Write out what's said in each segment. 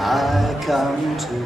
I come to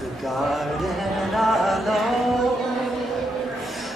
the garden alone.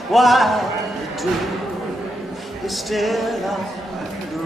While the dew is still on the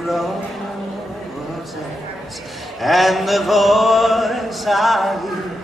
roses and the voice I hear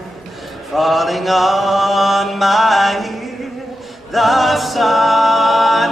falling on my ear, the Son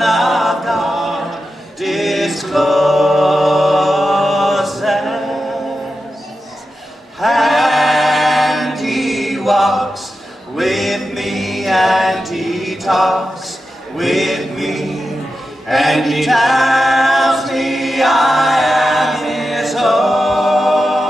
and He talks with me, and He tells me I am His own,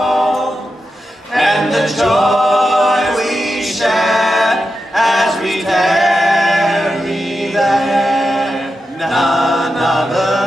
and the joy we share as we tarry there, none other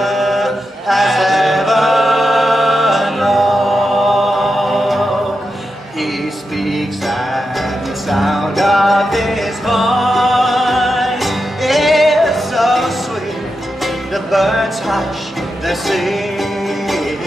birds hush their singing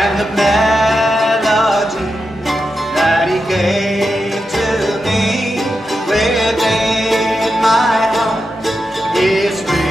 and the melody that he gave to me within my heart is ringing.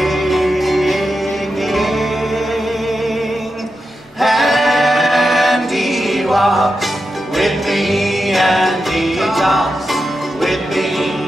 And he walks with me and he talks with me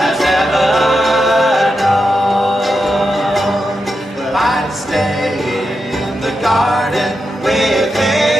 has ever known. I'd stay in the garden with him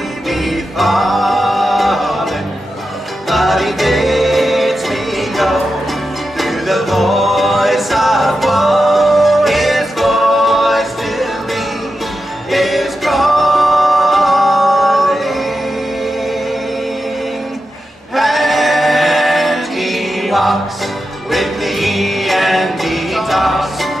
walks with me, and he talks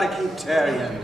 gotta keep tarrying.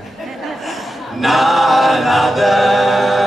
None other